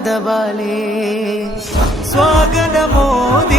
അതവാലേ സ്വാഗതമോദി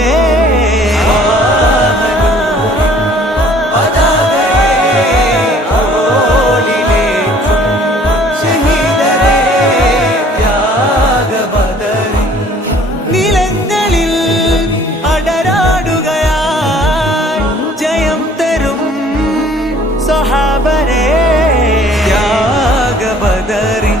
ത്യാഗബദറിൻ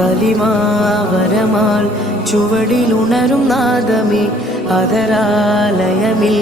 കലിമാവരമാൽ ചുവടിലുണരും നാദമേ അതരാലയമിൽ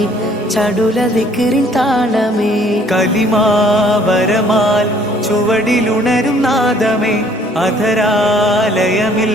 ചടുലതിക്കിറിൻ താളമേ കലിമാവരമാൽ ചുവടിലുണരും നാദമേ അധരാലയമിൽ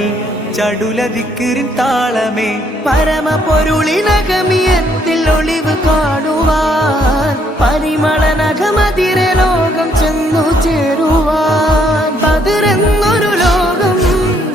ചടുലതിക്കിറിൻ താളമേ. പരമ പൊരുളിനകമിയത്തിൽ ഒളിവ് കാണുവാൻ പരിമള നഖമതിര ലോകം ചെന്നു ചേരുവാൻ. പതിരെന്നൊരു ലോകം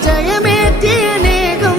ജയമേറ്റിയനേകം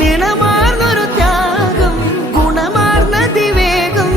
നിണമാർന്നൊരു ത്യാഗം ഗുണമാർന്ന ദിവേഗം.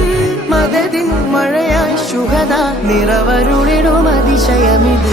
മതതിൻ മഴയായി ശുഭത നിറവരുളിടും അതിശയമിത്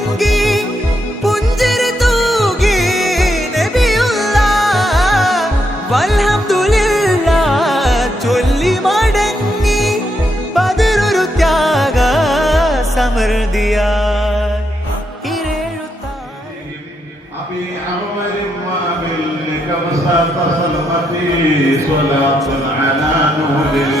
صلاة على نور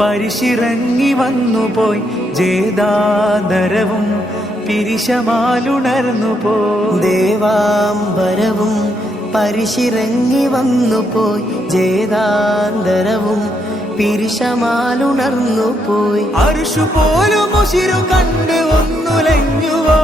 പരിശിറങ്ങി വന്നുപോയി. ജേതാദരവും പിരിശമാലുണർന്നു പോയി. ദേവാംബരവും പരിശിറങ്ങി വന്നുപോയി. ജേതാന്തരവും പിരിശമാലുണർന്നു പോയി. അരുഷു പോലും ഉശിരു കണ്ട് ഒന്നുലഞ്ഞുവോ?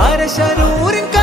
അരശനൂരിൻ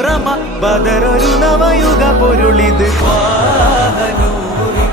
ബൈനൽ കുറമ ബദറൊരു നവയുഗ പൊരുളിത്. വാഹനൂരി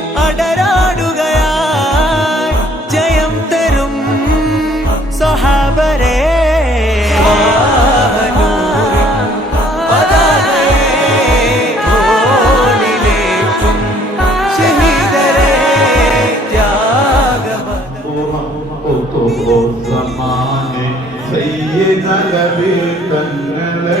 നബി തങ്ങളെ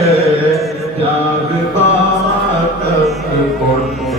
ത്യാഗ പാട്ട കൊണ്ട്